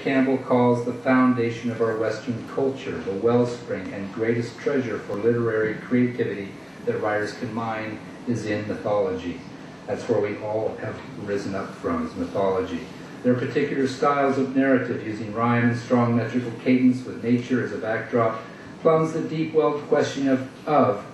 Campbell calls the foundation of our Western culture, the wellspring and greatest treasure for literary creativity that writers can mine is in mythology. That's where we all have risen up from, is mythology. There are particular styles of narrative using rhyme and strong metrical cadence with nature as a backdrop, plumbs the deep-welled question of, of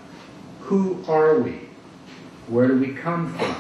who are we? Where do we come from?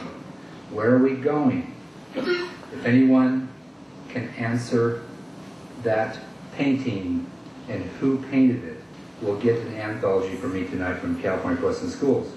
Where are we going? If anyone can answer that painting and who painted it, will get an anthology from me tonight from California Western Schools.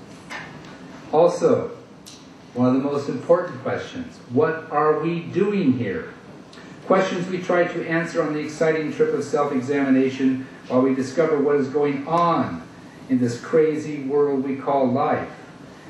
Also, one of the most important questions, what are we doing here? Questions we try to answer on the exciting trip of self-examination while we discover what is going on in this crazy world we call life.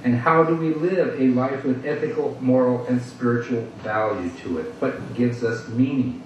And how do we live a life with ethical, moral, and spiritual value to it? What gives us meaning?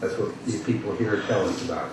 That's what these people here tell us about.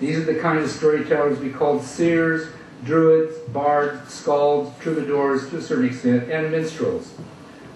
These are the kind of storytellers we called seers, druids, bards, skalds, troubadours to a certain extent, and minstrels.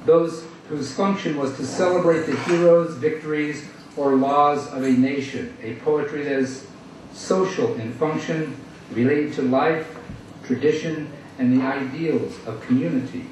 Those whose function was to celebrate the heroes, victories, or laws of a nation. A poetry that is social in function, related to life, tradition, and the ideals of community.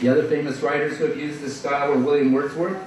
The other famous writers who have used this style were William Wordsworth,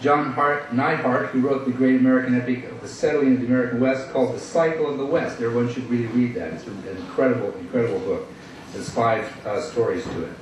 John Hart, Neihardt, who wrote the great American epic of the settling of the American West called The Cycle of the West. Everyone should really read that. It's an incredible, incredible book. There's five uh, stories to it.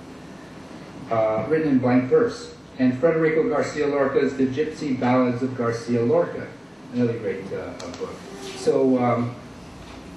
Uh, written in blank verse. And Federico Garcia Lorca's The Gypsy Ballads of Garcia Lorca, another great uh, book. So, um,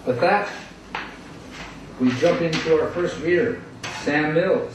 with that, we jump into our first reader, Sam Mills.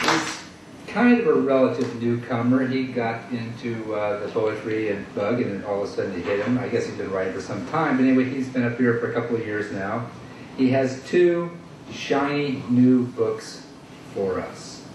He's kind of a relative newcomer. He got into uh, the poetry and bug, and then all of a sudden it hit him. I guess he's been writing for some time, but anyway, he's been up here for a couple of years now. He has two shiny new books for us.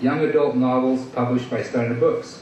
Young adult novels published by Steiner Books.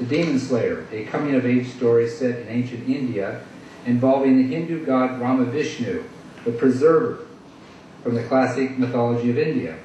The Demon Slayer, a coming-of-age story set in ancient India involving the Hindu god Brahma Vishnu, the preserver from the classic mythology of India.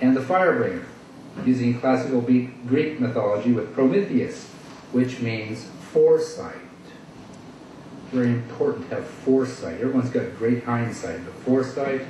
And The Firebringer, using classical Greek mythology with Prometheus, which means foresight. Very important to have foresight. Everyone's got great hindsight, but foresight.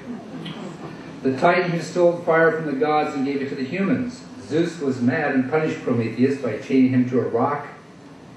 The Titan who stole fire from the gods and gave it to the humans. Zeus was mad and punished Prometheus by chaining him to a rock,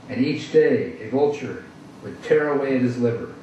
and each day a vulture would tear away at his liver.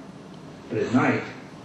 But at night,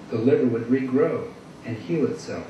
the liver would regrow and heal itself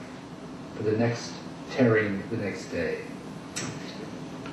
for the next tearing the next day.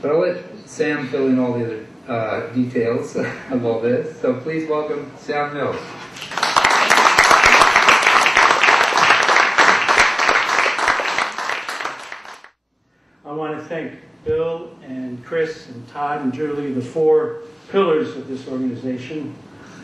But I'll let Sam fill in all the other uh, details of all this. So please welcome Sam Mills. To thank Bill and Chris and Todd and Julie, the four pillars of this organization,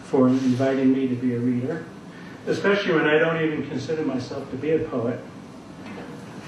for inviting me to be a reader, especially when I don't even consider myself to be a poet.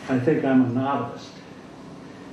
I think I'm a novelist.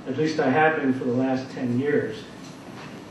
At least I have been for the last 10 years.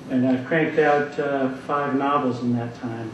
And I've cranked out uh, five novels in that time.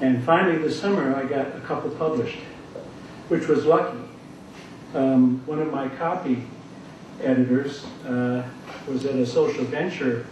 And finally this summer I got a couple published, which was lucky. Um, one of my copy editors uh, was at a social venture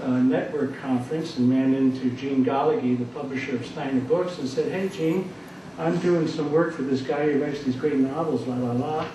uh, network conference and ran into Gene Gallagher, the publisher of Steiner Books, and said, hey Gene, I'm doing some work for this guy who writes these great novels, la la la.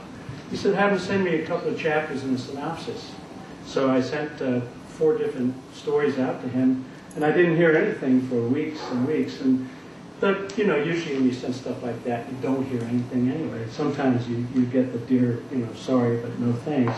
He said, have him send me a couple of chapters and a synopsis. So I sent uh, four different stories out to him, and I didn't hear anything for weeks and weeks. And but you know, usually when you send stuff like that, you don't hear anything anyway. Sometimes you, you get the dear, you know, sorry but no thanks.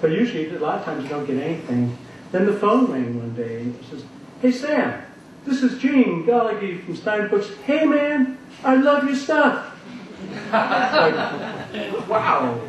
But usually, a lot of times you don't get anything. Then the phone rang one day, and it says, "Hey Sam, this is Gene Gallagher from Stein Books. Hey man, I love your stuff." wow.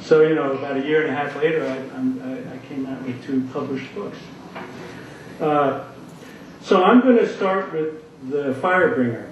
So, you know, about a year and a half later, I, I, I came out with two published books. Uh, so I'm going to start with The Firebringer,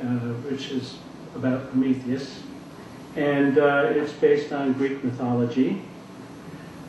uh, which is about Prometheus. And uh, it's based on Greek mythology.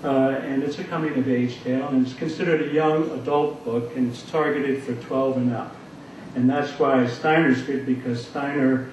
Uh, and it's a coming of age tale, and it's considered a young adult book, and it's targeted for 12 and up. And that's why Steiner's good, because Steiner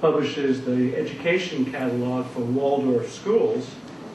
publishes the education catalog for Waldorf schools,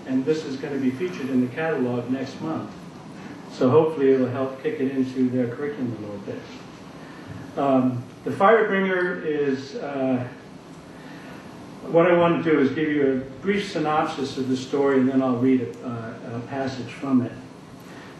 and this is going to be featured in the catalog next month. So hopefully it'll help kick it into their curriculum a little bit. Um, the Firebringer is, uh, what I want to do is give you a brief synopsis of the story, and then I'll read a, a passage from it.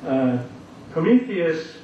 Uh, Prometheus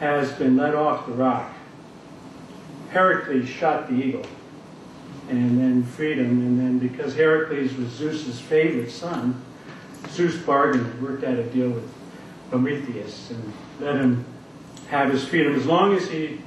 has been let off the rock. Heracles shot the eagle and then freed him. And then because Heracles was Zeus's favorite son, Zeus bargained, worked out a deal with Prometheus and let him have his freedom as long as he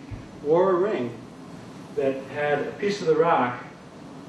wore a ring that had a piece of the rock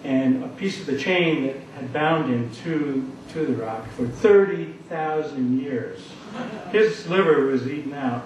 and a piece of the chain that had bound him to, to the rock for 30,000 years. His liver was eaten out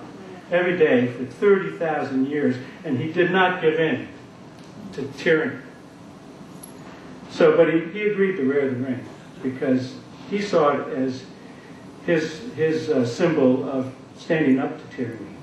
every day for 30,000 years, and he did not give in to tyranny. So, but he, he agreed to wear the ring because he saw it as his, his uh, symbol of standing up to tyranny.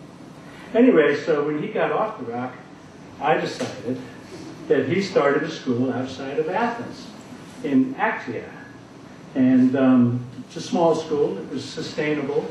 Anyway, so when he got off the rock, I decided that he started a school outside of Athens in Actia. And um, it's a small school, it was sustainable,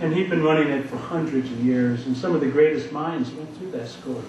and he'd been running it for hundreds of years, and some of the greatest minds went through that school.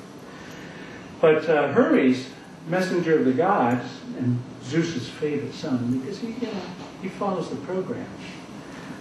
But uh, Hermes, messenger of the gods, and Zeus's favorite son, because he, you know, he follows the program.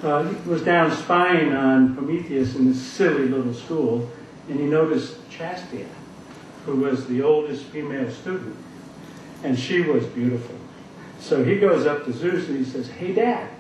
Uh, was down spying on Prometheus in this silly little school, and he noticed Chastia, who was the oldest female student, and she was beautiful. So he goes up to Zeus and he says, Hey, Dad,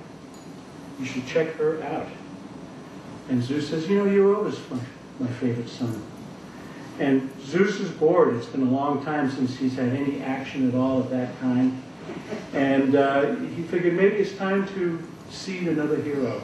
you should check her out. And Zeus says, You know, Europa's my, my favorite son. And Zeus is bored. It's been a long time since he's had any action at all of that kind. And uh, he figured maybe it's time to seed another hero.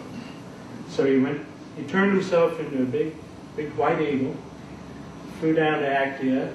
So he went, he turned himself into a big, big white eagle, flew down to Actia,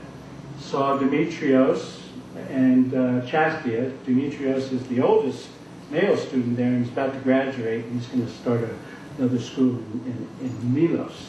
saw Demetrios and uh, Chastia. Demetrios is the oldest male student there, and he's about to graduate, and he's going to start a, another school in, in, in Milos.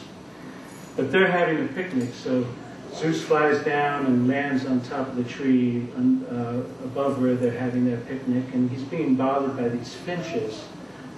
But they're having a picnic, so Zeus flies down and lands on top of the tree uh, above where they're having their picnic, and he's being bothered by these finches.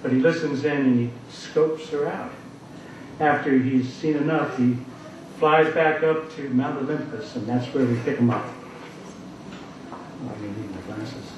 But he listens in and he scopes her out. After he's seen enough, he flies back up to Mount Olympus, and that's where we pick him up. Oh, I need my glasses.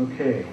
Okay.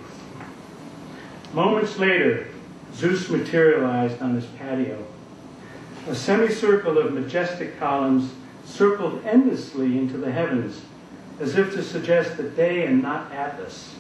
Moments later, Zeus materialized on his patio. A semicircle of majestic columns circled endlessly into the heavens, as if to suggest that they and not Atlas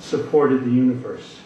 supported the universe.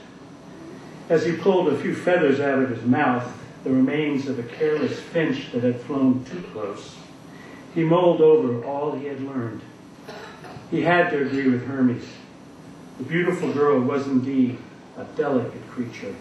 As he pulled a few feathers out of his mouth, the remains of a careless finch that had flown too close, he mulled over all he had learned. He had to agree with Hermes. The beautiful girl was indeed a delicate creature.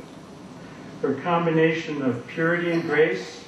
Her combination of purity and grace,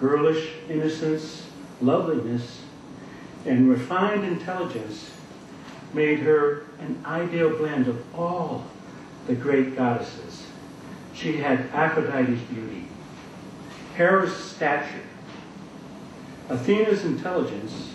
girlish innocence, loveliness, and refined intelligence made her an ideal blend of all the great goddesses. She had Aphrodite's beauty, Hera's stature, Athena's intelligence,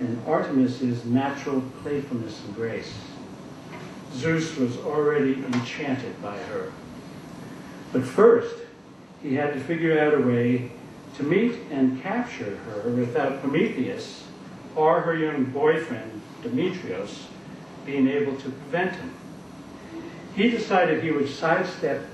and Artemis's natural playfulness and grace. Zeus was already enchanted by her. But first, he had to figure out a way to meet and capture her without Prometheus or her young boyfriend, Demetrios, being able to prevent him. He decided he would sidestep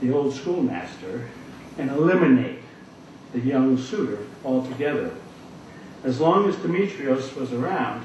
the old schoolmaster and eliminate the young suitor altogether. As long as Demetrios was around,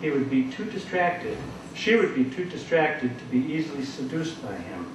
he would be too distracted, she would be too distracted to be easily seduced by him.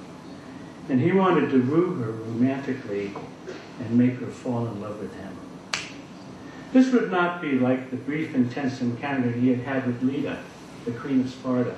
And he wanted to woo her romantically and make her fall in love with him. This would not be like the brief, intense encounter he had had with Leda, the Queen of Sparta.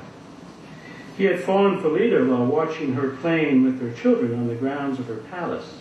He had fallen for Leda while watching her playing with her children on the grounds of her palace.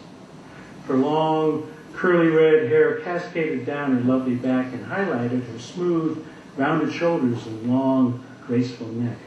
Her long, curly red hair cascaded down her lovely back and highlighted her smooth, rounded shoulders and long, graceful neck.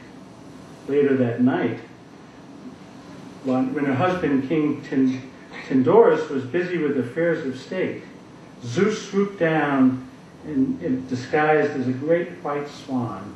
Later that night, when her husband, King Tyndareus, was busy with affairs of state, Zeus swooped down in, in, disguised as a great white swan,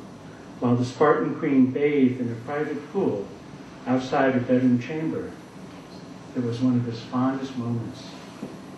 while the Spartan queen bathed in a private pool outside her bedroom chamber. It was one of his fondest moments.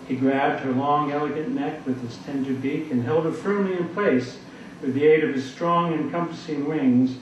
He grabbed her long, elegant neck with his tender beak and held her firmly in place with the aid of his strong, encompassing wings,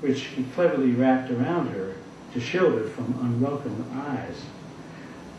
which he cleverly wrapped around her to shield her from unwelcome eyes.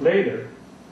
Later,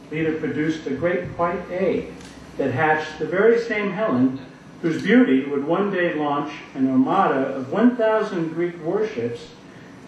Leda produced a great white egg that hatched the very same Helen whose beauty would one day launch an armada of 1,000 Greek warships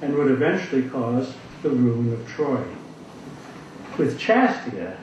and would eventually cause the ruin of Troy. With Chastia,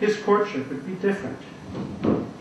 his courtship would be different.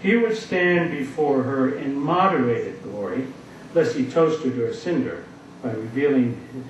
He would stand before her in moderated glory, lest he toast her cinder by revealing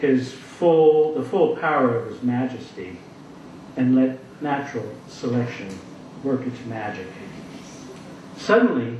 his full, the full power of his majesty, and let natural selection work its magic. Suddenly,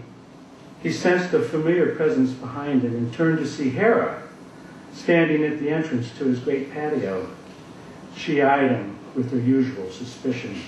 he sensed a familiar presence behind him and turned to see Hera standing at the entrance to his great patio. She eyed him with her usual suspicion.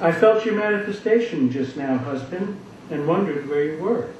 I felt your manifestation just now, husband, and wondered where you were.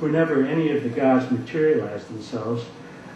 Whenever any of the gods materialized themselves,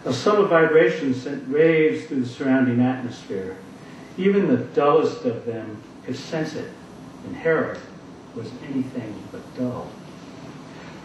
a subtle vibration sent waves through the surrounding atmosphere. Even the dullest of them could sense it, and Hera was anything but dull.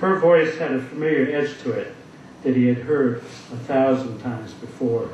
Her voice had a familiar edge to it that he had heard a thousand times before.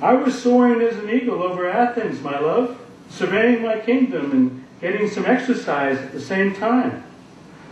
I was soaring as an eagle over Athens, my love, surveying my kingdom and getting some exercise at the same time.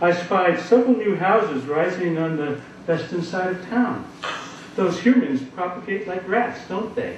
I spied several new houses rising on the western side of town. Those humans propagate like rats, don't they?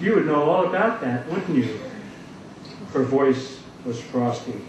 You would know all about that, wouldn't you? Her voice was frosty.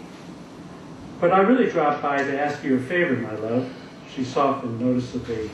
But I really dropped by to ask you a favor, my love. She softened noticeably.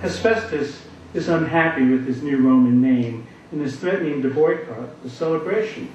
Hephaestus is unhappy with his new Roman name and is threatening to boycott the celebration.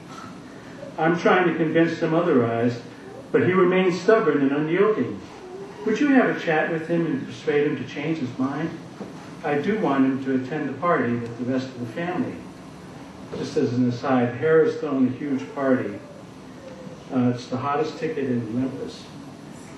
I'm trying to convince him otherwise, but he remains stubborn and unyielding. Would you have a chat with him and persuade him to change his mind? I do want him to attend the party with the rest of the family. Just as an aside, Hera's throwing a huge party. Uh, it's the hottest ticket in Olympus.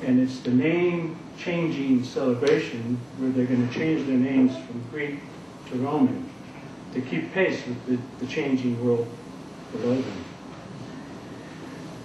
And it's the name changing celebration where they're going to change their names from Greek to Roman to keep pace with the, the changing world below them.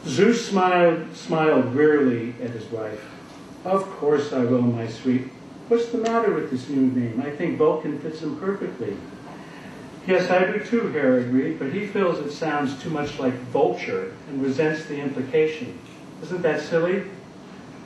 Zeus smiled, smiled wearily at his wife. Of course I will, my sweet. What's the matter with this new name? I think Vulcan fits him perfectly. Yes, I do too, Hera agreed, but he feels it sounds too much like vulture and resents the implication. Isn't that silly?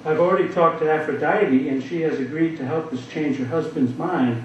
I've already talked to Aphrodite, and she has agreed to help us change her husband's mind,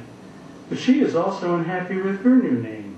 but she is also unhappy with her new name.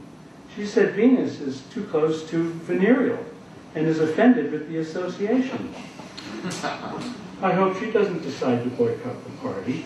She said Venus is too close to venereal and is offended with the association. I hope she doesn't decide to boycott the party.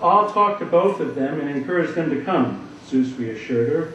I'll talk to both of them and encourage them to come, Zeus reassured her.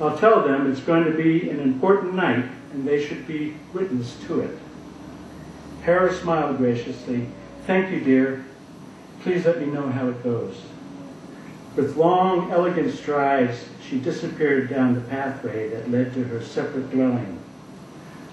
I'll tell them it's going to be an important night and they should be witness to it. Hera smiled graciously. Thank you, dear. Please let me know how it goes. With long, elegant strides, she disappeared down the pathway that led to her separate dwelling.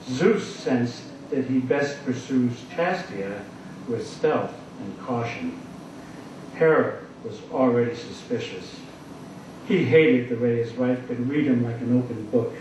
Zeus sensed that he best pursues Chastia with stealth and caution. Hera was already suspicious. He hated the way his wife could read him like an open book.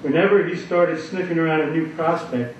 Whenever he started sniffing around a new prospect,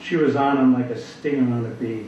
she was on him like a stinger on a bee.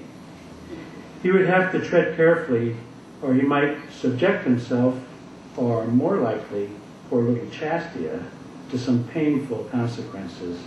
He would have to tread carefully, or he might subject himself, or more likely, poor little Chastia, to some painful consequences.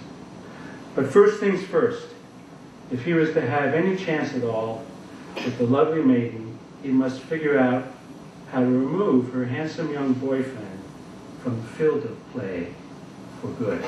But first things first, if he was to have any chance at all with the lovely maiden, he must figure out how to remove her handsome young boyfriend from the field of play for good.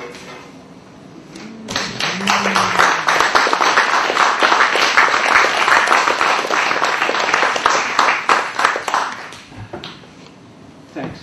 Thanks.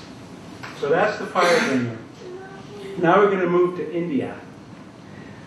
So that's the firebringer. Now we're going to move to India,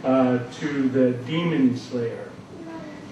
uh, to the demon slayer.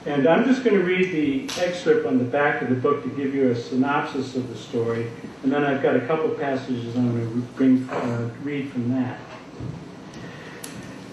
And I'm just going to read the excerpt on the back of the book to give you a synopsis of the story, and then I've got a couple passages I'm going to bring, uh, read from that.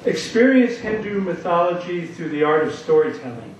Experience Hindu mythology through the art of storytelling.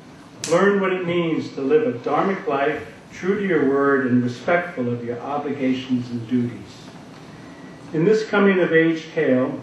Learn what it means to live a dharmic life, true to your word and respectful of your obligations and duties. In this coming of age tale,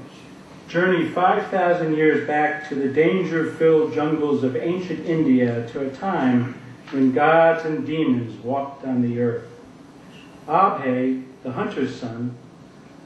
journey 5,000 years back to the danger filled jungles of ancient India to a time when gods and demons walked on the earth. Abhay, the hunter's son,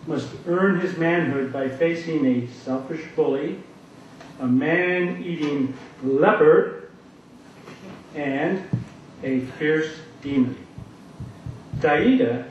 must earn his manhood by facing a selfish bully, a man eating leopard, and a fierce demon. Daida,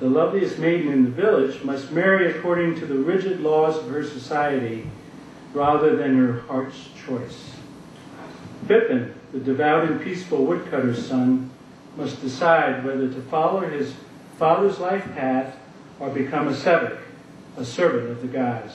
the loveliest maiden in the village, must marry according to the rigid laws of her society rather than her heart's choice. Bipin, the devout and peaceful woodcutter's son, must decide whether to follow his father's life path or become a sevik, a servant of the gods.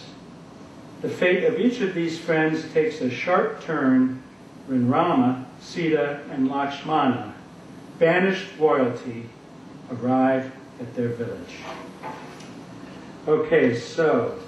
The fate of each of these friends takes a sharp turn when Rama, Sita, and Lakshmana, banished royalty, arrive at their village. Okay, so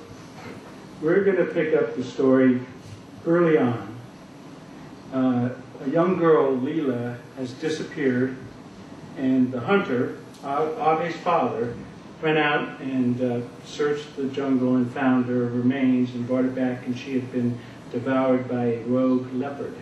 we're going to pick up the story early on. Uh, a young girl, Leela, has disappeared, and the hunter, Abhay's father, went out and uh, searched the jungle and found her remains and brought her back, and she had been devoured by a rogue leopard.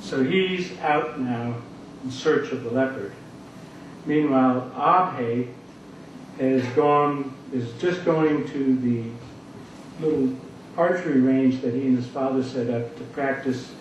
So he's out now in search of the leopard. Meanwhile, Abhe has gone, is just going to the little archery range that he and his father set up to practice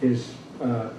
his uh,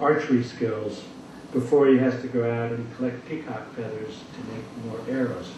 archery skills before he has to go out and collect peacock feathers to make more arrows.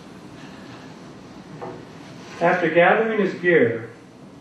After gathering his gear,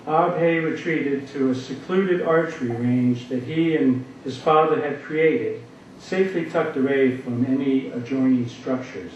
Abhay retreated to a secluded archery range that he and his father had created, safely tucked away from any adjoining structures.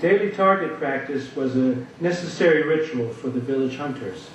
Daily target practice was a necessary ritual for the village hunters,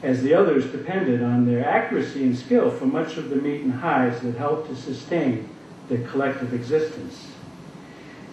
as the others depended on their accuracy and skill for much of the meat and hides that helped to sustain their collective existence.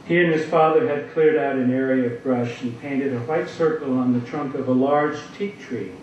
He and his father had cleared out an area of brush and painted a white circle on the trunk of a large teak tree.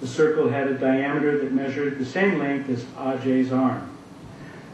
The circle had a diameter that measured the same length as Ajay's arm.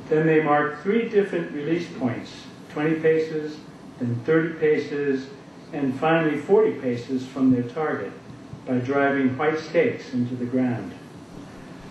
Then they marked three different release points 20 paces, then 30 paces, and finally 40 paces from their target by driving white stakes into the ground.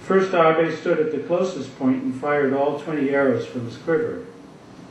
First, Abhay stood at the closest point and fired all 20 arrows from his quiver.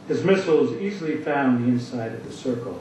His missiles easily found the inside of the circle.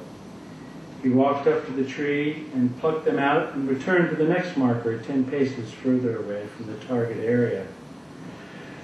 He walked up to the tree and plucked them out and returned to the next marker 10 paces further away from the target area.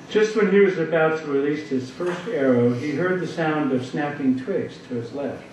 Just when he was about to release his first arrow, he heard the sound of snapping twigs to his left.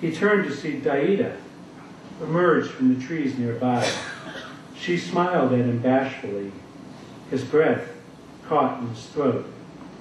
He turned to see Daida emerge from the trees nearby. She smiled at him bashfully. His breath caught in his throat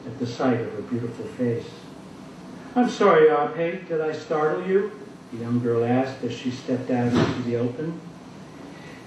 at the sight of her beautiful face. I'm sorry, Abhay, did I startle you? The young girl asked as she stepped out into the open.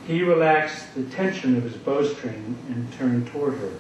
He relaxed the tension of his bowstring and turned toward her.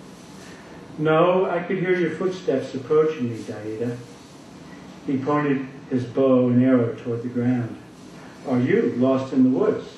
No, I could hear your footsteps approaching me, Daida. He pointed his bow and arrow toward the ground. Are you lost in the woods?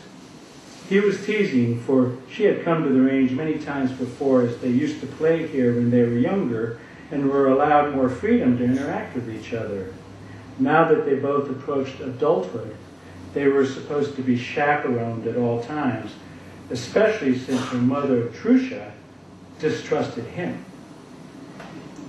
He was teasing, for she had come to the range many times before as they used to play here when they were younger and were allowed more freedom to interact with each other. Now that they both approached adulthood, they were supposed to be chaperoned at all times, especially since her mother, Trusha, distrusted him.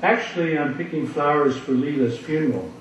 Actually, I'm picking flowers for Leela's funeral.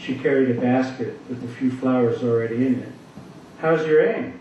She carried a basket with a few flowers already in it. How's your aim?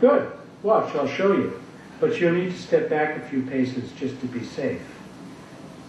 Good. Watch, I'll show you. But you'll need to step back a few paces just to be safe.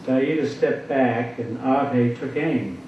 Daida stepped back and Ave took aim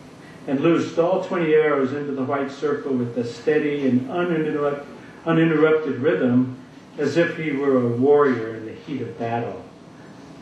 and loosed all 20 arrows into the white circle with a steady and uninterrupt, uninterrupted rhythm as if he were a warrior in the heat of battle.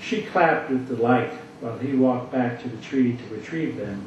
She clapped with delight while he walked back to the tree to retrieve them,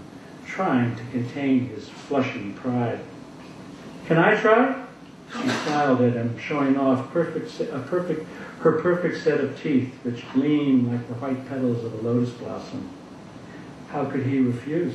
trying to contain his flushing pride. Can I try? She smiled at him, showing off perfect, a perfect, her perfect set of teeth, which gleamed like the white petals of a lotus blossom. How could he refuse?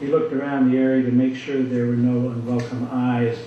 He looked around the area to make sure there were no unwelcome eyes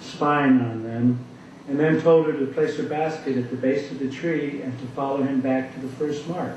spying on them, and then told her to place her basket at the base of the tree and to follow him back to the first mark.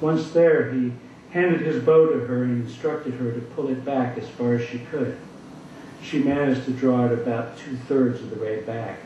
Once there, he handed his bow to her and instructed her to pull it back as far as she could. She managed to draw it about two thirds of the way back.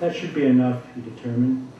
That should be enough, he determined.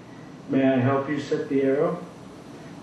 May I help you set the arrow?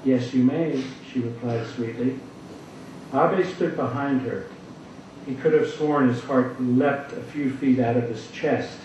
Yes, you may, she replied sweetly. Abe stood behind her. He could have sworn his heart leapt a few feet out of his chest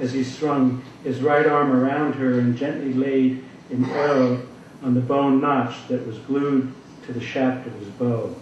as he strung his right arm around her and gently laid an arrow on the bone notch that was glued to the shaft of his bow.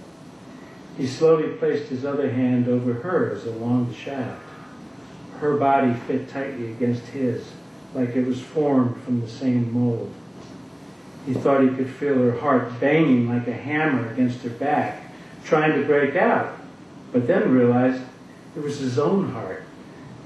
He slowly placed his other hand over hers along the shaft. Her body fit tightly against his, like it was formed from the same mold. He thought he could feel her heart banging like a hammer against her back, trying to break out, but then realized it was his own heart,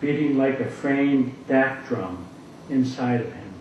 beating like a framed daft drum inside of him.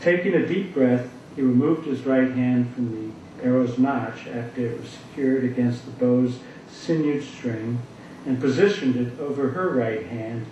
Taking a deep breath, he removed his right hand from the arrow's notch after it was secured against the bow's sinewed string and positioned it over her right hand,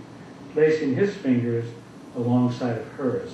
placing his fingers alongside of hers.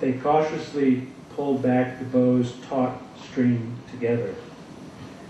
They cautiously pulled back the bow's taut string together.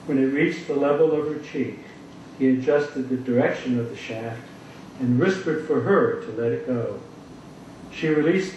When it reached the level of her cheek, he adjusted the direction of the shaft and whispered for her to let it go. She released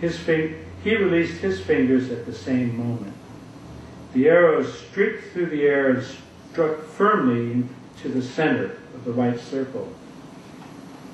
his fing- he released his fingers at the same moment. The arrow streaked through the air and struck firmly into the center of the white circle.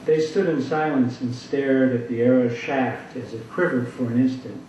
They stood in silence and stared at the arrow's shaft as it quivered for an instant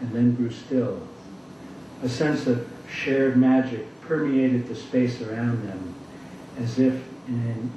and then grew still. A sense of shared magic permeated the space around them, as if an,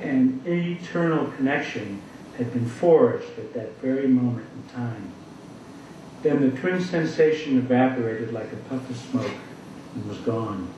an eternal connection had been forged at that very moment in time. Then the twin sensation evaporated like a puff of smoke and was gone.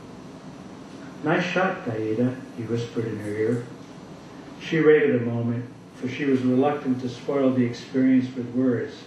Nice shot, Daida, he whispered in her ear. She waited a moment, for she was reluctant to spoil the experience with words,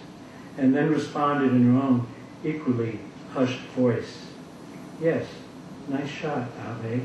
and then responded in her own equally hushed voice. Yes, nice shot, Abe.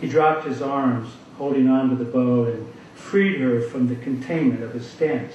He dropped his arms, holding on to the bow, and freed her from the containment of his stance.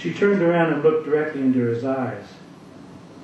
She turned around and looked directly into his eyes.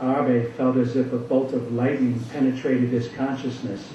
Abe felt as if a bolt of lightning penetrated his consciousness,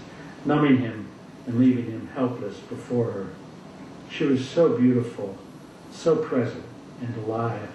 numbing him and leaving him helpless before her. She was so beautiful, so present and alive.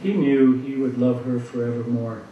He knew he would love her forevermore.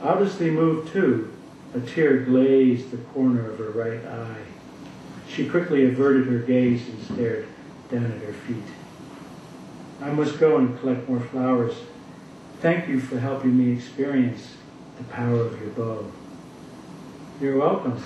Obviously moved too, a tear glazed the corner of her right eye. She quickly averted her gaze and stared down at her feet. I must go and collect more flowers. Thank you for helping me experience the power of your bow. You're welcome.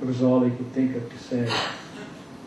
It was all he could think of to say.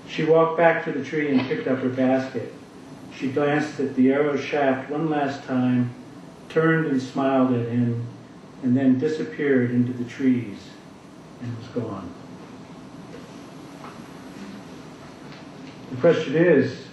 She walked back to the tree and picked up her basket. She glanced at the arrow shaft one last time, turned and smiled at him, and then disappeared into the trees and was gone. The question is,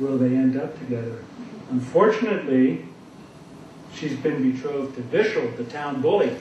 will they end up together? Unfortunately, she's been betrothed to Vishal, the town bully,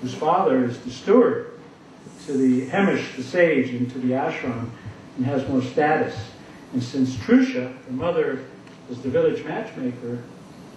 whose father is the steward to the Hemish, the sage, and to the ashram, and has more status. And since Trusha, the mother, is the village matchmaker,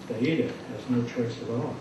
Daida has no choice at all.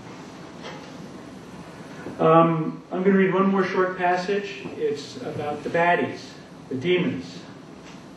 Um, I'm going to read one more short passage. It's about the baddies, the demons.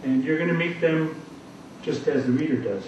And you're going to meet them just as the reader does.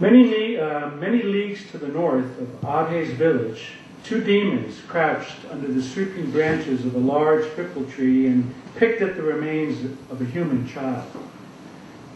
Many, uh, many leagues to the north of Abe's village, two demons crouched under the sweeping branches of a large pipal tree and picked at the remains of a human child.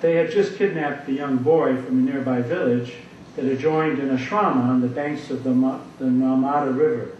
They had just kidnapped the young boy from a nearby village that adjoined an ashrama on the banks of the, the Narmada River.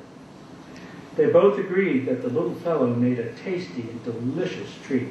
They both agreed that the little fellow made a tasty and delicious treat.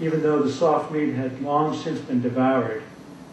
Even though the soft meat had long since been devoured,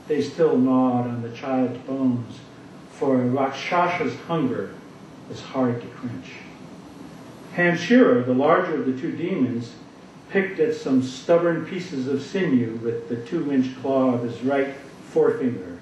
they still gnawed on the child's bones, for a hunger was hard to quench. Hanshira, the larger of the two demons, picked at some stubborn pieces of sinew with the two inch claw of his right forefinger.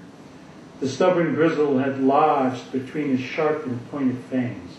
The stubborn gristle had lodged between his sharp and pointed fangs.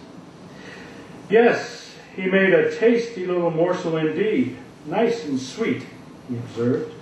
Yes, he made a tasty little morsel indeed, nice and sweet, he observed.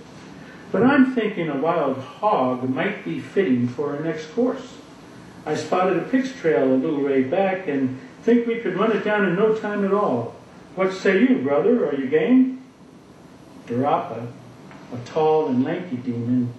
But I'm thinking a wild hog might be fitting for our next course. I spotted a pig's trail a little way back and think we could run it down in no time at all. What say you, brother? Are you game? Durapa, a tall and lanky demon,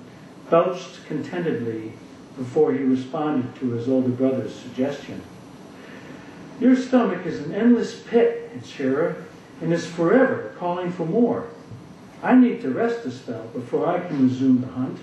belched contentedly before he responded to his older brother's suggestion. Your stomach is an endless pit, Shira, and is forever calling for more. I need to rest a spell before I can resume the hunt.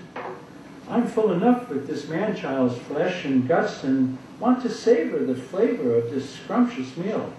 I'm full enough with this man-child's flesh and guts and want to savor the flavor of this scrumptious meal.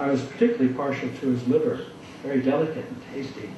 I was particularly partial to his liver, very delicate and tasty.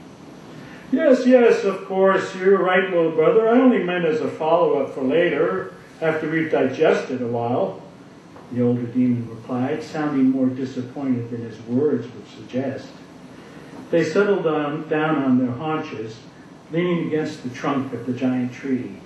Yes, yes, of course, you're right, little brother. I only meant as a follow-up for later, after we've digested a while, the older demon replied, sounding more disappointed than his words would suggest. They settled down, down on their haunches, leaning against the trunk of the giant tree.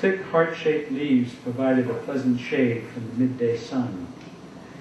Thick heart-shaped leaves provided a pleasant shade from the midday sun.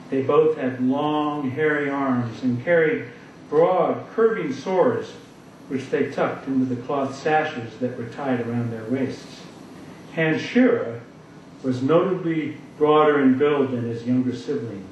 They both had long, hairy arms and carried broad, curving swords, which they tucked into the cloth sashes that were tied around their waists. Hanshira was notably broader in build than his younger sibling.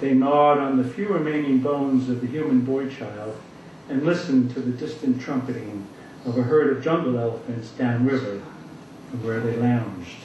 They gnawed on the few remaining bones of the human boy child and listened to the distant trumpeting of a herd of jungle elephants downriver from where they lounged.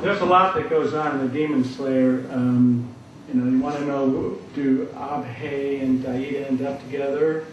There's a lot that goes on in the Demon Slayer. Um, you know, you want to know do Abhay and Daida end up together?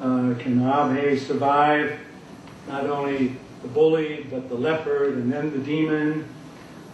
Uh, can Abhay survive not only the bully, but the leopard, and then the demon?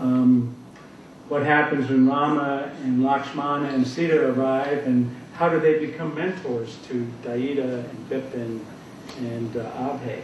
Um, what happens when Rama and Lakshmana and Sita arrive, and how do they become mentors to Daida and Bipin and uh, Abhay?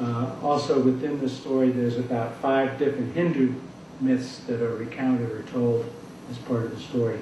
Uh, also, within the story, there's about five different Hindu myths that are recounted or told as part of the story.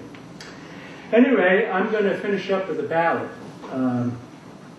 Anyway, I'm going to finish up with a ballad. Um,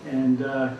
and uh,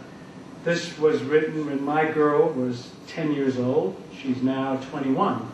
this was written when my girl was 10 years old. She's now 21.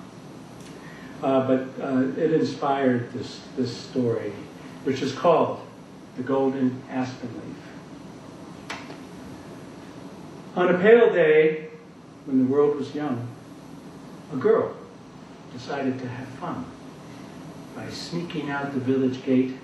Uh, but uh, it inspired this, this story, which is called The Golden Aspen Leaf. On a pale day, when the world was young, a girl decided to have fun by sneaking out the village gate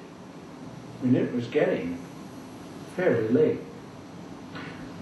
when it was getting fairly late.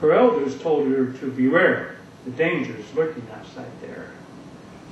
Her elders told her to beware the dangers lurking outside there,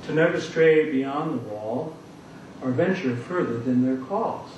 to never stray beyond the wall or venture further than their calls.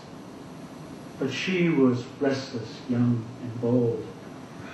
But she was restless, young, and bold,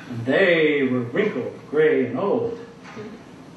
and they were wrinkled, gray, and old.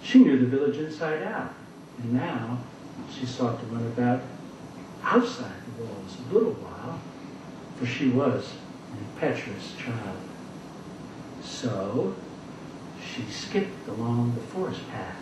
She knew the village inside out, and now she sought to run about outside the walls a little while, for she was an impetuous child. So she skipped along the forest path,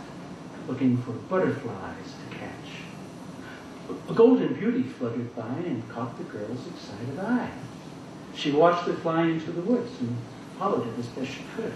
looking for butterflies to catch. A golden beauty fluttered by and caught the girl's excited eye. She watched it fly into the woods and followed it as best she could.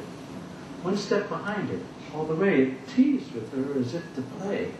One step behind it, all the way, it teased with her as if to play,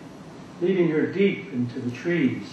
leading her deep into the trees,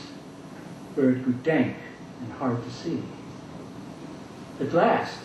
where it grew dank and hard to see. At last,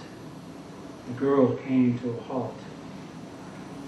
the girl came to a halt.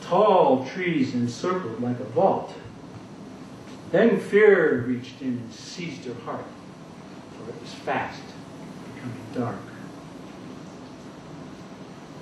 Tall trees encircled like a vault. Then fear reached in and seized her heart, for it was fast becoming dark.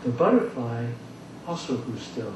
The butterfly also grew still,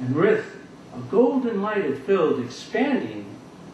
and with a golden light it filled, expanding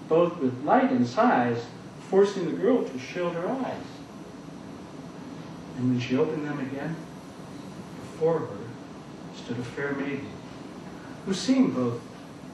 both with light and size, forcing the girl to shield her eyes. And when she opened them again, before her stood a fair maiden, who seemed both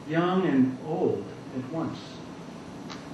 young and old at once.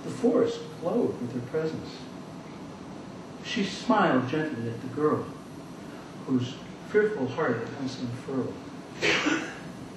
The forest glowed with her presence. She smiled gently at the girl, whose fearful heart had once unfurled.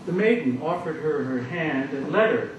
The maiden offered her her hand and led her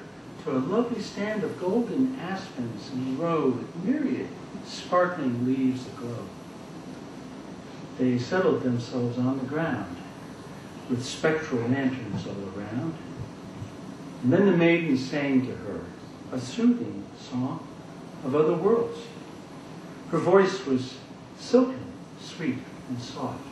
a lovely stand of golden aspens in a row with myriad sparkling leaves aglow. They settled themselves on the ground, with spectral lanterns all around. And then the maiden sang to her a soothing song of other worlds. Her voice was silken, sweet, and soft.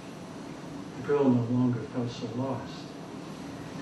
The girl no longer felt so lost.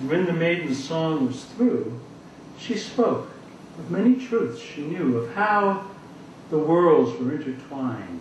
And when the maiden's song was through, she spoke of many truths she knew of how the worlds were intertwined,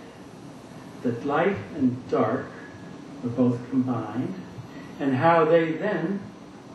that light and dark were both combined, and how they then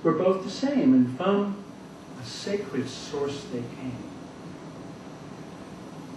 were both the same, and from a sacred source they came.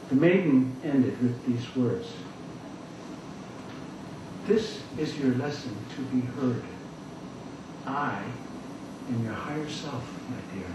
The maiden ended with these words This is your lesson to be heard. I am your higher self, my dear.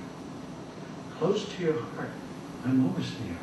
Close to your heart, I'm always near,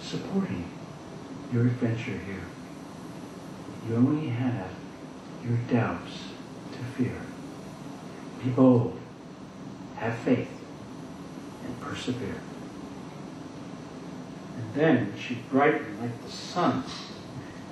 supporting your adventure here. You only have your doubts to fear. Be bold, have faith, and persevere. And then she brightened like the sun,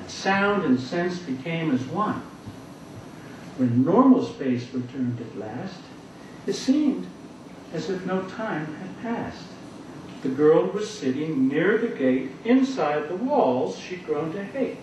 and sound and sense became as one. When normal space returned at last, it seemed as if no time had passed. The girl was sitting near the gate inside the walls she'd grown to hate.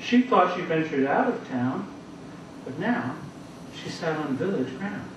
She thought she ventured out of town, but now she sat on village ground.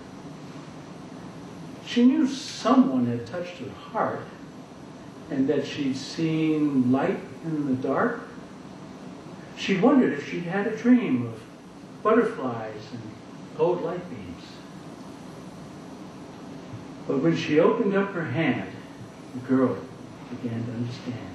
She knew someone had touched her heart and that she'd seen light in the dark. She wondered if she'd had a dream of butterflies and gold light beams. But when she opened up her hand, the girl began to understand.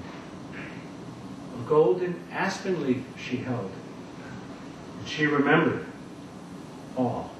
A golden aspen leaf she held, and she remembered all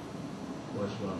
was well.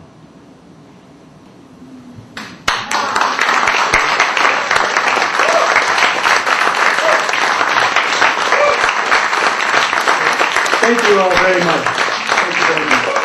Thank you all very much. Thank you very much.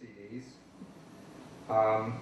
CDs. Um,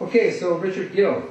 okay, so Gill.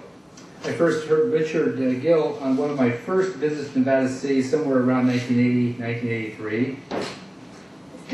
I first heard Richard uh, Gill on one of my first visits to Nevada City somewhere around 1980, 1983,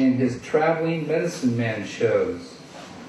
in his traveling medicine man shows,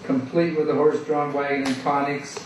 complete with a horse-drawn wagon and tonics.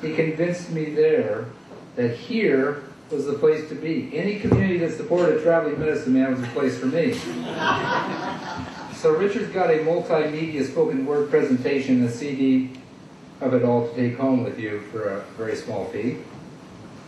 He convinced me there that here was the place to be. Any community that supported a traveling medicine man was a place for me. So Richard's got a multimedia spoken word presentation, a CD of it all to take home with you for a very small fee.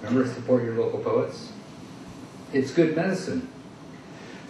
Remember, support your local poets. It's good medicine.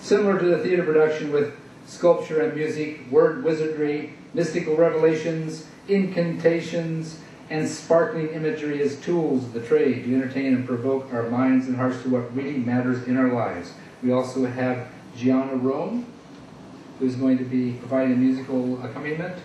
Similar to the theater production with sculpture and music, word wizardry, mystical revelations, incantations, and sparkling imagery as tools of the trade to entertain and provoke our minds and hearts to what really matters in our lives. We also have Gianna Rome, who's going to be providing a musical accompaniment.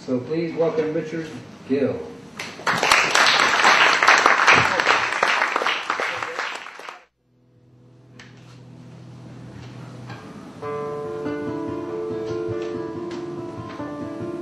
So please welcome Richard Gill.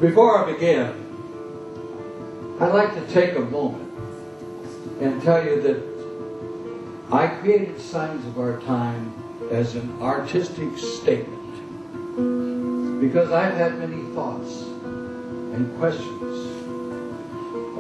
Before I begin, I'd like to take a moment and tell you that I created Signs of Our Time as an artistic statement because I've had many thoughts and questions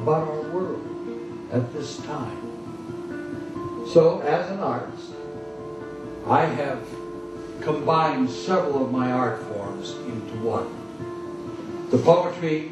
about our world at this time. So, as an artist, I have combined several of my art forms into one the poetry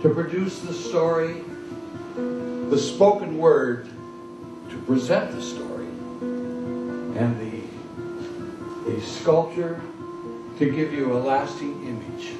to produce the story, the spoken word to present the story, and the, the sculpture to give you a lasting image.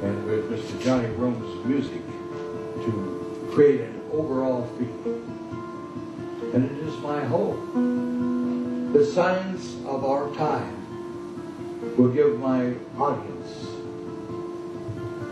And with Mr. Johnny Rome's music to create an overall feeling. And it is my hope the signs of our time will give my audience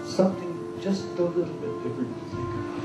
something just a little bit different to think about.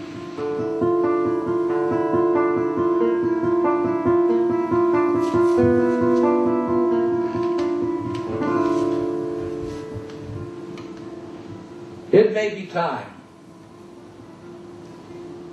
It may be time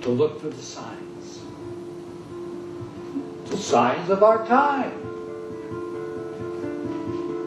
to look for the signs. The signs of our time.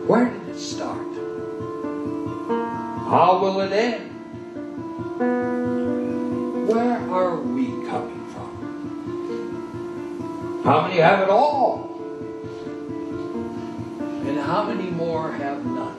Where did it start? How will it end? Where are we coming from? How many have it all? And how many more have none?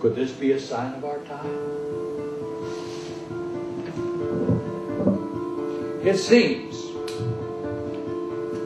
Could this be a sign of our time? It seems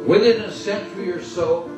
within a century or so,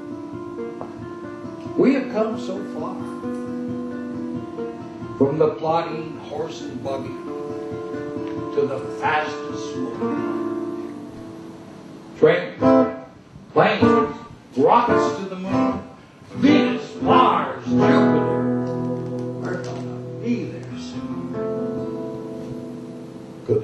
we have come so far from the plodding horse and buggy to the fastest moving trains, planes, rockets to the moon,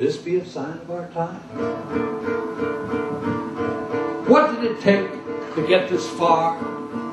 this be a sign of our time? What did it take to get this far?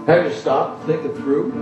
Have you stopped, think it through?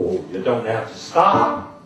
Oh, you don't have to stop.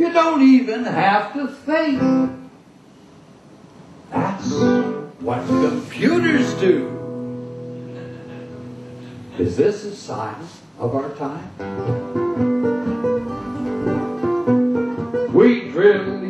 You don't even have to think. That's what computers do. Is this a sign of our time?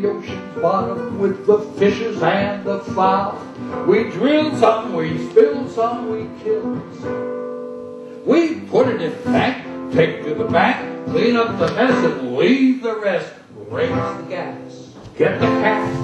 Ocean's bottom with the fishes and the fowl. We drill some, we spill some, we kill some. We put it in tank, take to the bank, clean up the mess and leave the rest. Raise the gas, get the cash.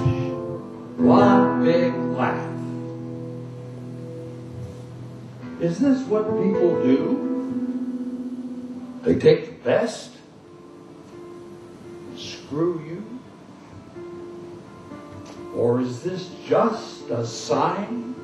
One big laugh. Is this what people do? They take the best, screw you? Or is this just a sign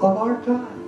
of our time?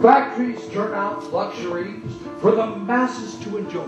Factories turn out luxuries for the masses to enjoy.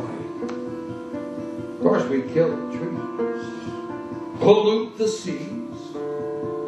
Of course, we kill the trees, pollute the seas,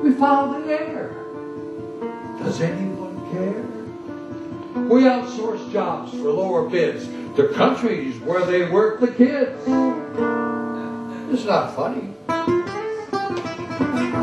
we foul the air. Does anyone care? We outsource jobs for lower bids to countries where they work the kids. It's not funny.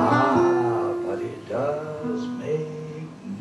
Ah, but it does make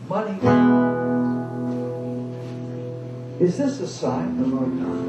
money. Is this a sign of our time?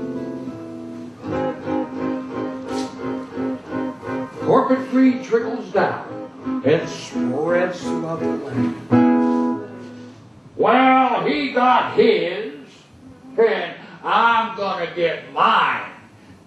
Corporate greed trickles down and spreads throughout the land. Well, he got his, and I'm gonna get mine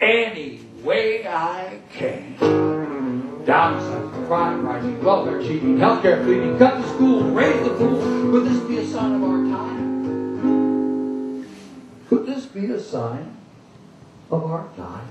any way I can. Downside, crime, rising welfare, cheating, healthcare, fleeting, cut the school, raise the fool. Could this be a sign of our time? Could this be a sign of our time?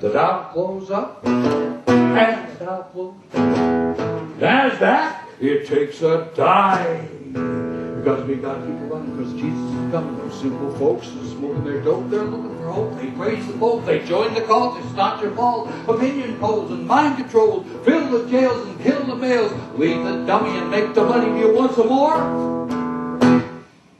The Dow close up, and the Dow close down. NASDAQ, it takes a dive. Because we got to keep running because Jesus coming. Those simple folks are smoking their dope. They're looking for hope. They praise the Pope. They join the cult. It's not your fault. Opinion polls and mind controls. Fill the jails and kill the males. Leave the dummy and make the money. Do you want some more?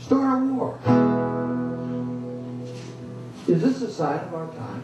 Start a war. Is this a sign of our time?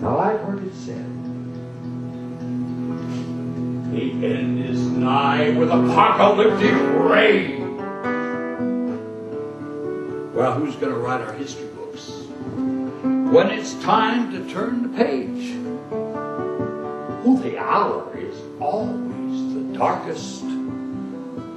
Now I've heard it said. The end is nigh with apocalyptic rain. Well, who's going to write our history books? When it's time to turn the page. Well, the hour is always the darkest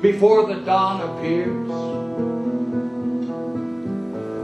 before the dawn appears.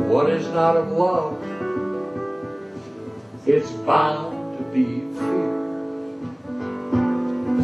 What is not of love? It's bound to be fear.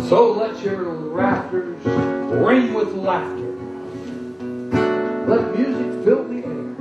So let your rafters ring with laughter. Let music fill the air.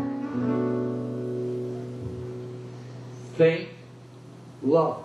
Think love.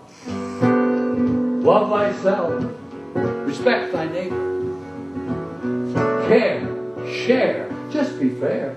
Love thyself. Respect thy neighbor. Care. Share. Just be fair.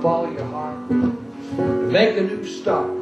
Follow your heart. Make a new start.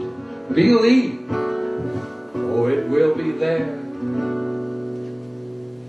Believe. Oh, it will be there.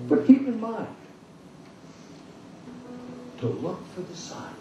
But keep in mind to look for the signs.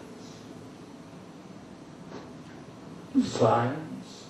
The signs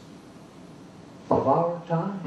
of our time.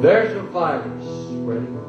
There's a virus spreading,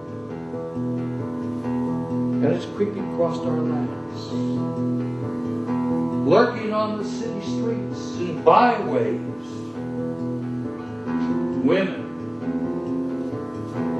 and it's creeping across our land. Lurking on the city streets and byways. Women.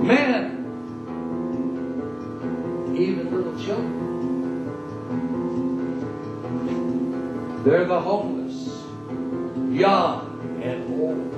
Men. Even little children. They're the homeless, young and old,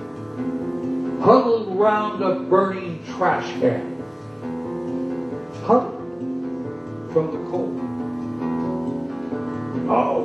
huddled round a burning trash can, huddled from the cold.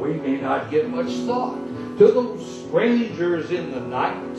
We may not give much thought to those strangers in the night,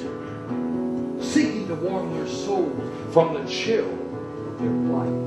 seeking to warm their souls from the chill of their plight.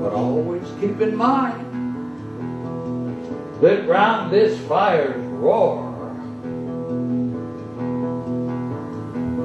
But always keep in mind that round this fire's roar,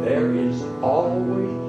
there is always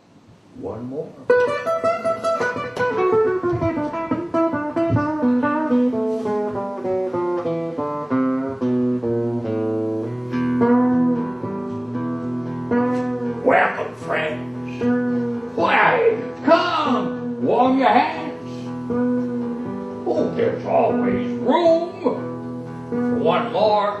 always room for one more.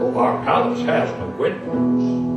Oh, our palace has no windows,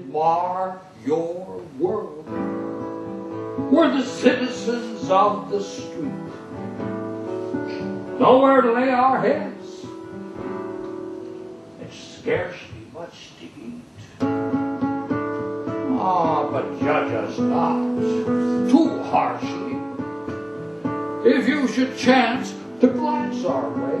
You should chance to glance our way,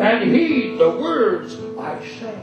and heed the words I say.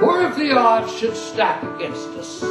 For if the odds should stack against us,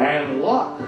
and luck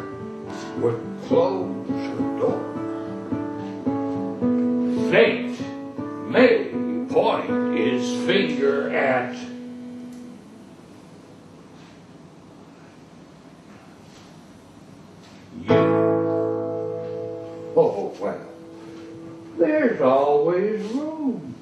would close her door, fate may point his finger at always room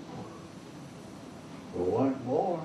for one more.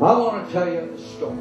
I want to tell you a story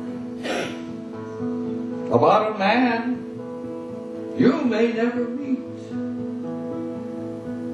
about a man you may never meet.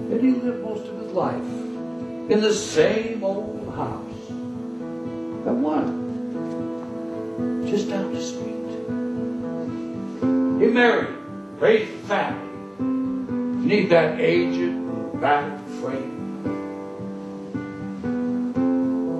And he lived most of his life in the same old family, need that aged battered frame.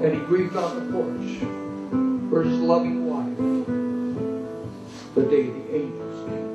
And he grieved on the porch for his loving wife the day the angels came.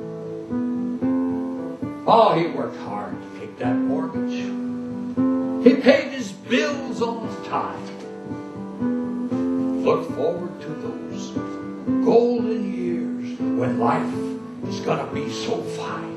Oh, he worked hard to take that mortgage. He paid his bills on time. Look forward to those golden years when life is going to be so fine.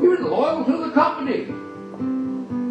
He was loyal to the company.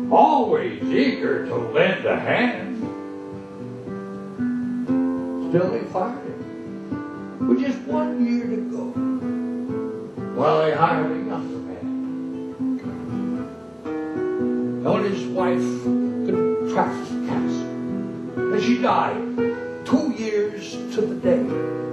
always eager to lend a hand. Still they fired him with just one year to go. Well, they hired a younger man. And his wife contracted cancer. And she died two years to the day.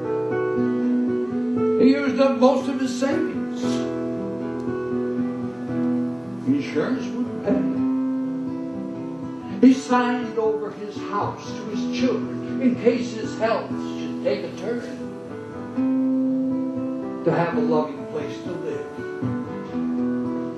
He used up most of his savings. Insurance wouldn't pay. He signed over his house to his children in case his health should take a turn. To have a loving place to live.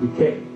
Became his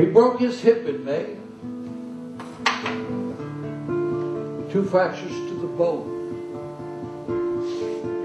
He broke his hip in May. Two fractures to the bone.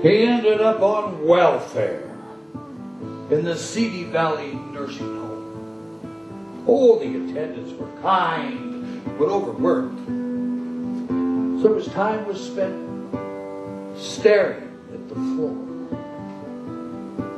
He ended up on welfare in the Seedy Valley nursing home. All the attendants were kind, but overworked. So his time was spent staring at the floor.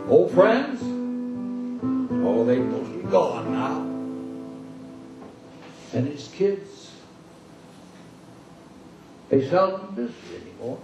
Old friends? Oh, they mostly gone now. And his kids? They seldom visit anymore.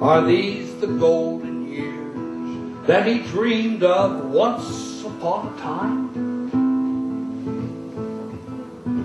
Are these the golden years that he dreamed of once upon a time?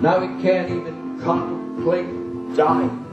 Now he can't even contemplate dying.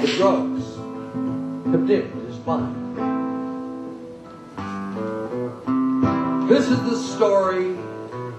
The drugs have dimmed his mind. This is the story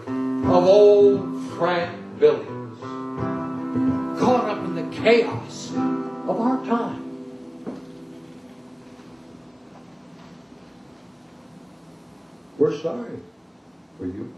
of old Frank Billings, caught up in the chaos of our time. We're sorry for you.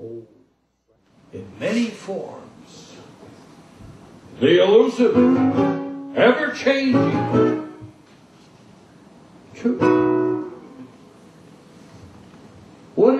Oh, in many forms, the elusive, ever changing truth.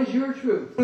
Is your truth?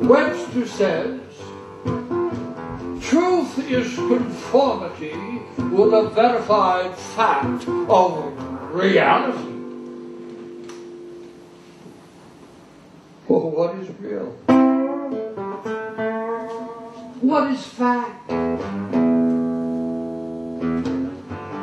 Webster says, truth is conformity with a verified fact of reality. Well, what is real? What is fact?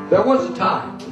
There was a time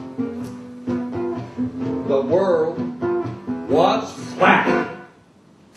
the world was flat.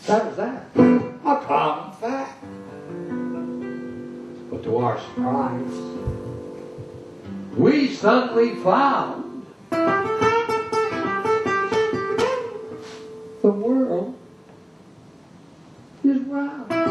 That was that. A common fact. But to our surprise, we suddenly found the world is round.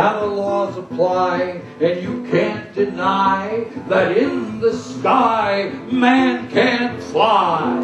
Now the laws apply, and you can't deny that in the sky man can't fly.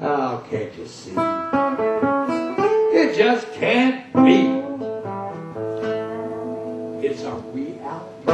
Oh, can't you see? It just can't be. It's a reality.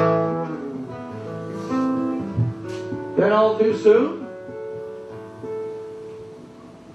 Then all too soon,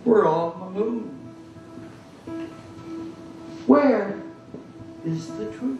we're on the moon. Where is the truth?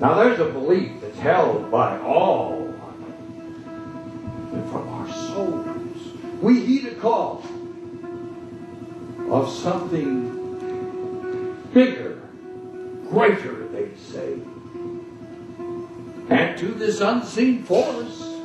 Now there's a belief that's held by all. And from our souls, we heed a call of something bigger, greater, they say. And to this unseen force,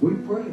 we pray.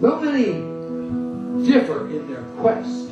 Though many differ in their quest,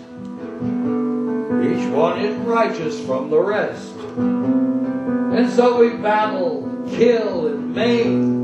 one is righteous from the rest. And so we battle, kill, and maim.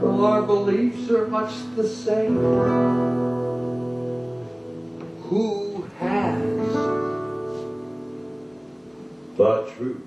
Though our beliefs are much the same. Who has the truth?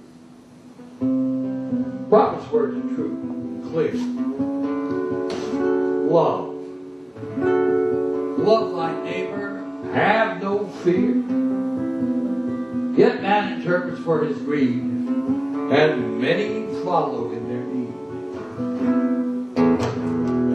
Prophet's words are true, clear. Love. Love thy neighbor, have no fear. Yet man interprets for his greed and many follow in their need.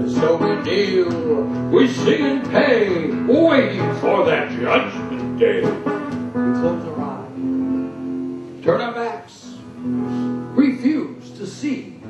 And so we kneel, we sing and pay, waiting for that judgment day. We close our eyes, turn our backs, refuse to see,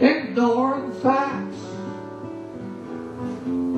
ignore the facts.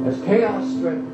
As chaos threatens,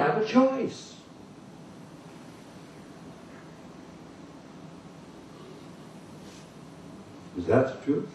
have a choice. Is that the truth?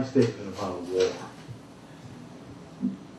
My statement about war.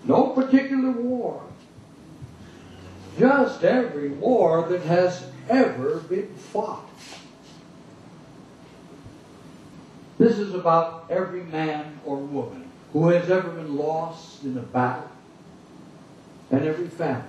No particular war. Just every war that has ever been fought. This is about every man or woman who has ever been lost in a battle and every family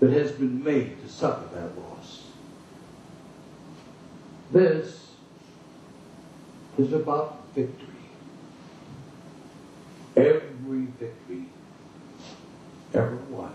that has been made to suffer that loss. This is about victory. Every victory ever won.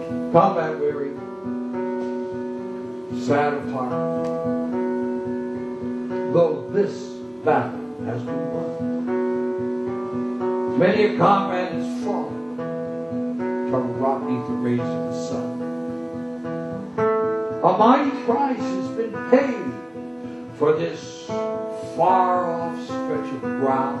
Ground.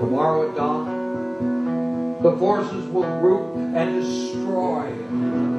Tomorrow at dawn, the forces will group and destroy another.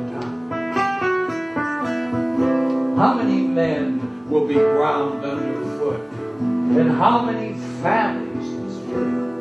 How many men will be ground underfoot? And how many families flee?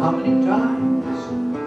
How many times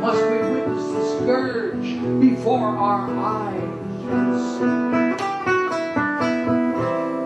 must we witness the scourge before our eyes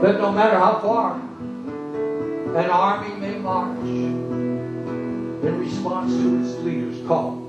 That no matter how far an army may march, in response to its leader's call.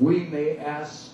We may ask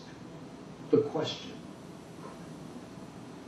the question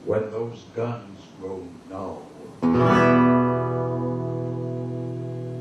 when those guns grow null.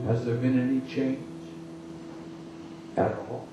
Has there been any change at all?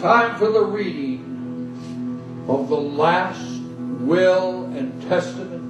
Time for the reading of the last will and testament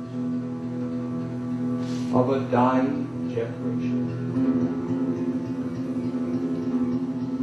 of a dying generation.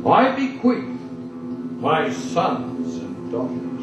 I bequeath my sons and daughters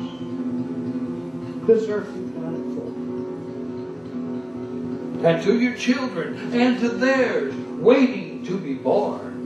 this planet for and to your children and to theirs waiting to be born.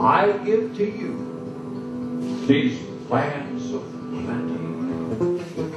I give to you these lands of plenty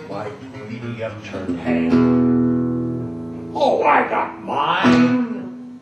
my greedy upturned hand. Oh, I got mine.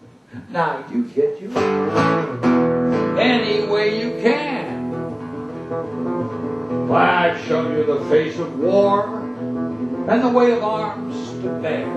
Now you get yours any way you can. I've shown you the face of war and the way of arms to bear.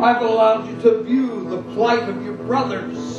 I've allowed you to view the plight of your brothers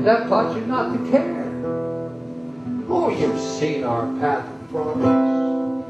and I've taught you not to care. Oh, you've seen our path of progress.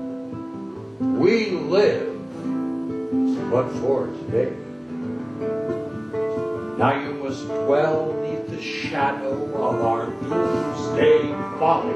We live but for today. Now you must dwell neath the shadow of our doomsday folly.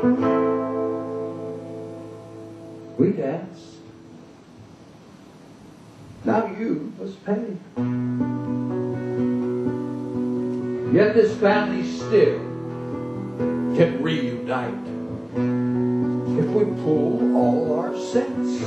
We dance. Now you must pay. Yet this family still can reunite if we pull all our sense.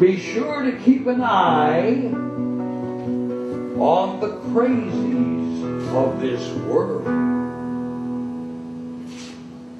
Be sure to keep an eye on the crazies of this world.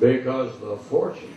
Because the fortune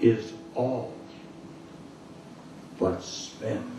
is all but spent.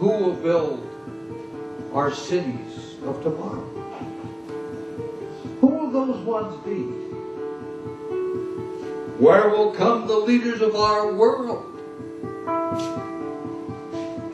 Who will build our cities of tomorrow? Who will those ones be? Where will come the leaders of our world?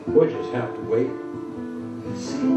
We'll just have to wait and see.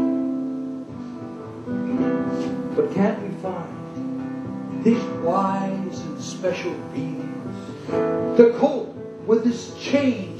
But can't we find these wise and special beings to cope with this changing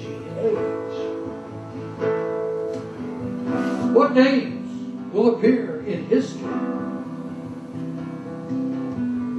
names will appear in history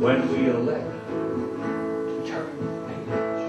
when we elect to turn page?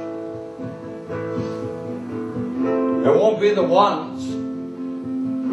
There won't be the ones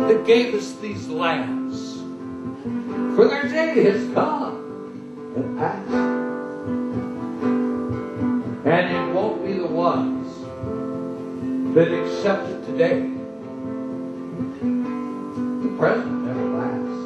that gave us these lands, for their day has come and passed. And it won't be the ones that accept it today present never lasts.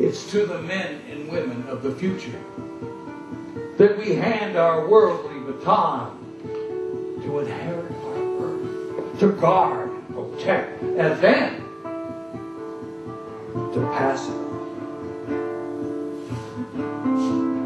It's to the men and women of the future that we hand our worldly baton to inherit our earth, to guard, protect, and then to pass it on.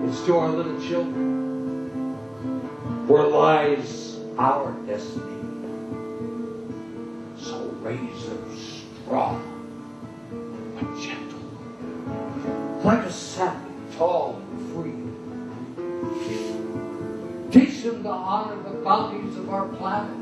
It's to our little children where lies our destiny them strong but gentle, like a sapling tall and free. Teach them to honor the bounties of our planet,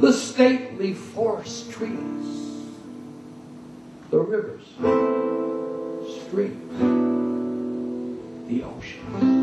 the stately forest trees, the rivers, streams, the oceans.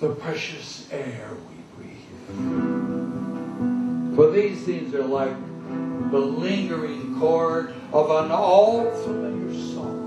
The precious air we for these things are like the lingering chord of an all familiar song.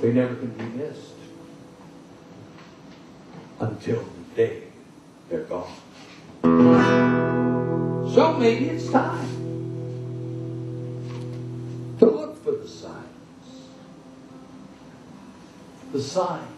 They never can be missed until the day they're gone. So maybe it's time to look for the signs. The signs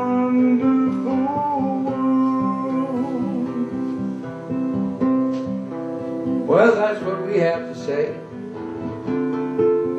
we have to say.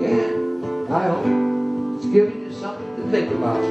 And I hope it's given you something to think about.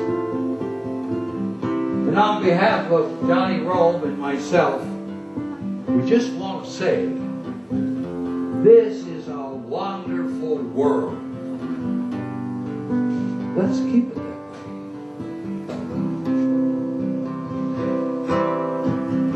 And on behalf of Johnny Rome and myself, we just want to say this is a wonderful world. Let's keep it that way.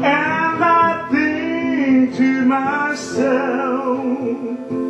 And I think to myself, life.